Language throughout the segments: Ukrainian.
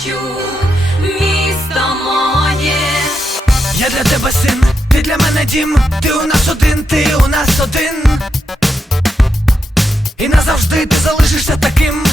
бачу місто моє. Я для тебе син, ти для мене дім, ти у нас один, ти у нас один. І назавжди ти залишишся таким.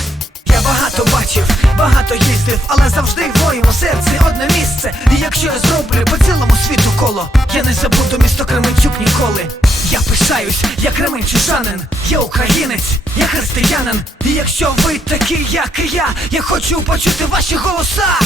Я багато бачив, багато їздив, але завжди в моєму серці одне місце. І якщо я зроблю по цілому світу коло, я не забуду місто Кременчук ніколи. Я пишаюсь, я кременчужанин, я українець, я християнин. Якщо ви такі, як і я, я хочу почути ваші голоса.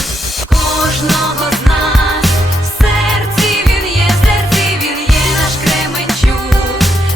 Кожного з нас в серці він є, в серці він є наш Кременчук,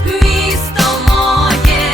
місто моє,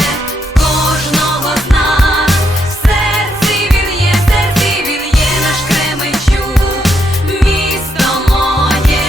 кожного з нас в серці він є, в серці він є наш Кременчук, місто моє.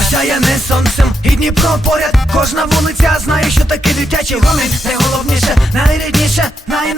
Осяяне сонцем і Дніпро поряд. Кожна вулиця знає, що таке дитячий гомін. Найголовніше,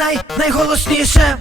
най-най, найголосніше.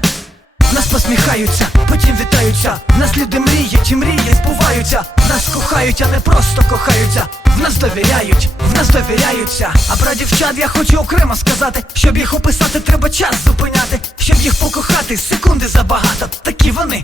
Нас посміхаються, потім вітаються. Нас люди мріють і мрії збуваються. Нас кохають, а не просто кохаються. В нас довіряють, в нас довіряються. А про дівчат я хочу окремо сказати. Щоб їх описати, треба час зупиняти. Щоб їх покохати, секунди забагато. Такі вони,